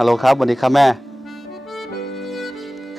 ฮัลโหลครับสวัสดีครับแม่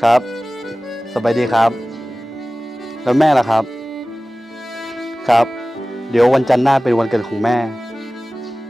ครับ สบายดีครับ แล้วแม่ล่ะครับ ครับ เดี๋ยววันจันทร์หน้าเป็นวันเกิดของแม่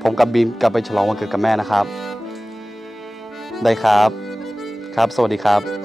ผมกับบีมกลับไปฉลองวันเกิดกับแม่นะครับ ได้ครับ ครับ สวัสดีครับ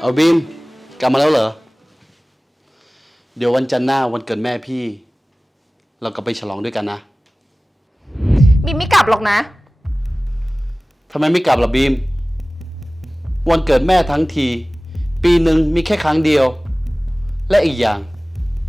เอาบีมกลับมาแล้วเหรอ เดี๋ยววันจันทร์หน้าวันเกิดแม่พี่ เราก็ไปฉลองด้วยกันนะ บีมไม่กลับหรอกนะ ทำไมไม่กลับล่ะบีม วันเกิดแม่ทั้งที ปีหนึ่งมีแค่ครั้งเดียว และอีกอย่าง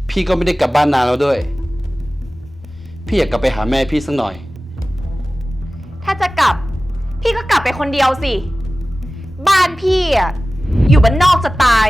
พี่ก็ไม่ได้กลับบ้านนานแล้วด้วย พี่อยากกลับไปหาแม่พี่สักหน่อย ถ้าจะกลับ พี่ก็กลับไปคนเดียวสิ บ้านพี่อะ อยู่บ้านนอกจะตาย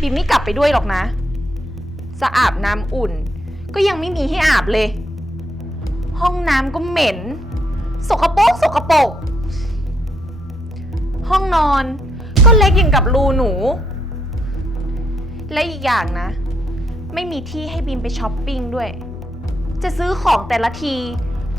บีมไม่กลับไปด้วยหรอกนะ จะอาบน้ำอุ่น ก็ยังไม่มีให้อาบเลย ห้องน้ำก็เหม็น สกปรกสกปรกห้องนอนก็เล็กอย่างกับรูหนู และอีกอย่างนะ ไม่มีที่ให้บีมไปช้อปปิ้งด้วย จะซื้อของแต่ละที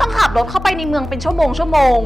ต้องขับรถเข้าไปในเมืองเป็นชั่วโมงชั่วโมง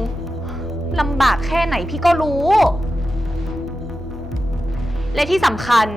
ลำบากแค่ไหนพี่ก็รู้ และที่สำคัญ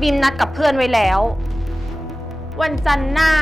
บีมนัดกับเพื่อนไว้แล้ว วันจันทร์หน้า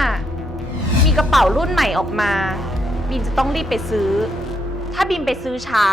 มีกระเป๋ารุ่นใหม่ออกมา บีมจะต้องรีบไปซื้อ ถ้าบีมไปซื้อช้า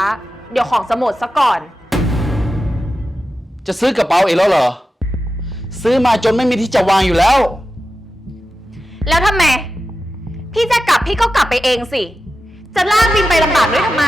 เดี๋ยวของจะหมดซะก่อน จะซื้อกระเป๋าอีกแล้วเหรอ ซื้อมาจนไม่มีที่จะวางอยู่แล้ว แล้วทำไม พี่จะกลับพี่ก็กลับไปเองสิ จะลากบีมไปลำบากด้วยทำไม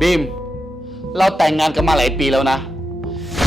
บีม เราแต่งงานกันมาหลายปีแล้วนะ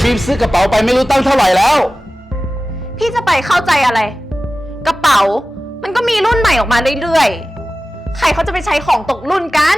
บีมซื้อกระเป๋าไปไม่รู้ตั้งเท่าไหร่แล้ว พี่จะไปเข้าใจอะไร กระเป๋า มันก็มีรุ่นใหม่ออกมาเรื่อยๆ ใครเขาจะไปใช้ของตกรุ่นกัน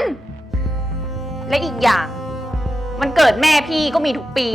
และอีกอย่าง มันเกิดแม่พี่ก็มีทุกปี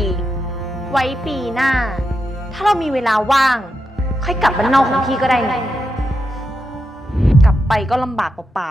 ไว้ปีหน้า ถ้าเรามีเวลาว่าง ค่อยกลับบ้านนอกของพี่ก็ได้นะกลับไปก็ลำบากเปล่า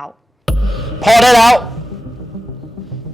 พอได้แล้ว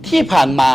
ที่ผ่านมา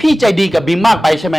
พี่ใจดีกับบีมมากไปใช่ไหม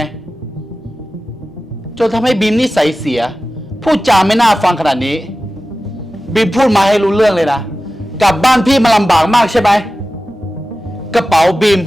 จนทำให้บีมนิสัยเสีย พูดจาไม่น่าฟังขนาดนี้ บีมพูดมาให้รู้เรื่องเลยนะ กลับบ้านพี่มาลำบากมากใช่ไหม กระเป๋าบีม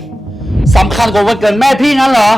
สำคัญกว่าวันเกิดแม่พี่งั้นเหรอ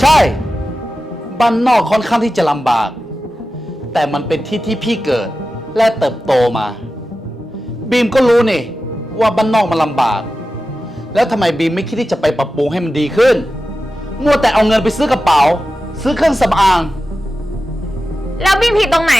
ใช่ บ้านนอกค่อนข้างที่จะลำบาก แต่มันเป็นที่ที่พี่เกิดและเติบโตมา บีมก็รู้นี่ ว่าบ้านนอกมันลำบาก แล้วทำไมบีมไม่คิดที่จะไปปรับปรุงให้มันดีขึ้น มัวแต่เอาเงินไปซื้อกระเป๋า ซื้อเครื่องสำอาง แล้วบีมผิดตรงไหน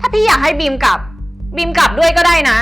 ถ้าพี่อยากให้บีมกลับ บีมกลับด้วยก็ได้นะ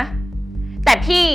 แต่พี่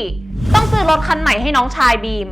ต้องซื้อรถคันใหม่ให้น้องชายบีม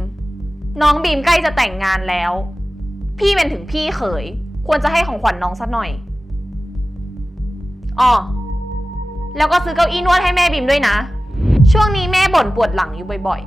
น้องบีมใกล้จะแต่งงานแล้ว พี่เป็นถึงพี่เขย ควรจะให้ของขวัญน้องสักหน่อยอ๋อแล้วก็ซื้อเก้าอี้นวดให้แม่บีมด้วยนะ ช่วงนี้แม่บ่นปวดหลังอยู่บ่อย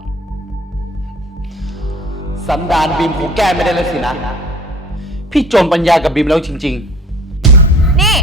สันดานบีมคงแก้ไม่ได้แล้วสินะ พี่จนปัญญากับบีมแล้วจริงๆนี่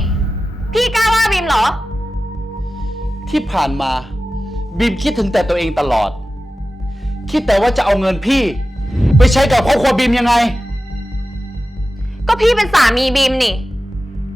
พี่กล้าว่าบีมเหรอ ๆ ที่ผ่านมาบีมคิดถึงแต่ตัวเองตลอด คิดแต่ว่าจะเอาเงินพี่ ไปใช้กับครอบครัวบีมยังไง ก็พี่เป็นสามีบีมนี่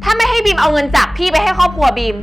ถ้าไม่ให้บีมเอาเงินจากพี่ไปให้ครอบครัวบีม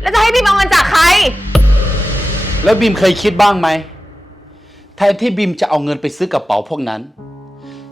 แล้วจะให้บีมเอาเงินจากใคร แล้วบีมเคยคิดบ้างไหม แทนที่บีมจะเอาเงินไปซื้อกระเป๋าพวกนั้น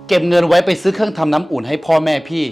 เก็บเงินไว้ไปซื้อเครื่องทำน้ำอุ่นให้พ่อแม่พี่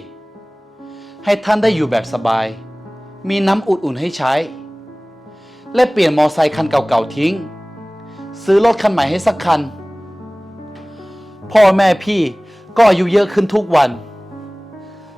ให้ท่านได้อยู่แบบสบาย มีน้ำอุ่นๆให้ใช้ และเปลี่ยนมอไซค์คันเก่าๆทิ้ง ซื้อรถคันใหม่ให้สักคัน พ่อแม่พี่ก็อายุเยอะขึ้นทุกวัน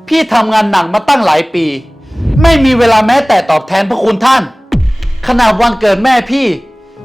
พี่ทำงานหนักมาตั้งหลายปี ไม่มีเวลาแม้แต่ตอบแทนพระคุณท่าน ขนาดวันเกิดแม่พี่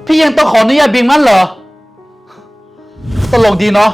พี่ยังต้องขออนุญาตบีมงั้นเหรอ ตลกดีเนาะ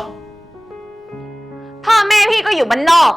พ่อแม่พี่ก็อยู่บ้านนอก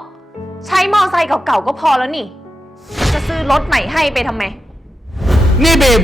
ใช้มอไซค์เก่าๆก็พอแล้วนี่ จะซื้อรถใหม่ให้ไปทำไม นี่บีม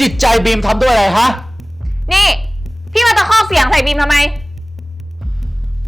จิตใจบีมทำด้วยอะไรฮะ นี่พพี่มาตะคอกเสียงใส่บีมทำไม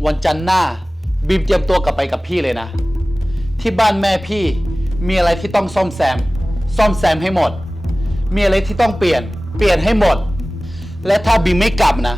วันจันทร์หน้า บีมเตรียมตัวกลับไปกับพี่เลยนะ ที่บ้านแม่พี่มีอะไรที่ต้องซ่อมแซม ซ่อมแซมให้หมด มีอะไรที่ต้องเปลี่ยน เปลี่ยนให้หมด และถ้าบีมไม่กลับนะ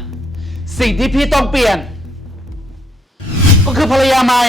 สิ่งที่พี่ต้องเปลี่ยน ก็คือภรรยาใหม่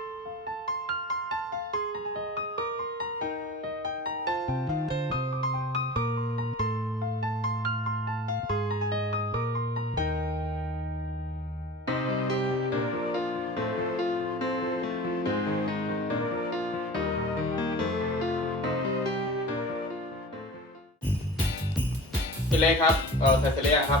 พี่เล็กครับเออใส่เสร็จหรือยังครับ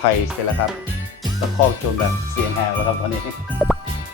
ไทยเสร็จแล้วครับตะคอกจนแบบเสียงแหบแล้วครับตอนนี้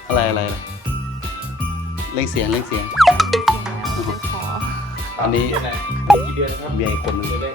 อะไรอะไรอะไรเล่งเสียงเล่งเสียง อันนี้ เดือนไหนอีกกี่เดือนนะครับเบียร์อีกคนหนึงเดือนแรก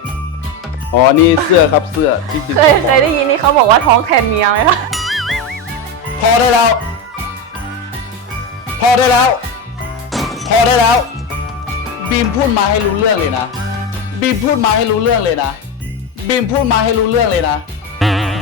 อ๋อ นี่เสื้อครับเสื้อที่จริงเคยเคยได้ยินที่เขาบอกว่าท้องแทนเมียไหมคะพอได้แล้ว พอได้แล้ว พอได้แล้ว บีมพูดมาให้รู้เรื่องเลยนะ บีมพูดมาให้รู้เรื่องเลยนะ บีมพูดมาให้รู้เรื่องเลยนะ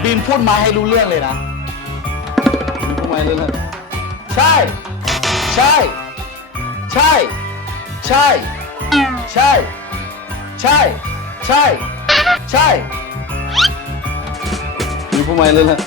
บีมพูดมาให้รู้เรื่องเลยนะบีมพูดมาให้รู้เรื่องใช่ ใช่ ใช่ ใช่ ใช่ ใช่ ใช่ ใช่บีมพูดมาให้รู้เรื่อง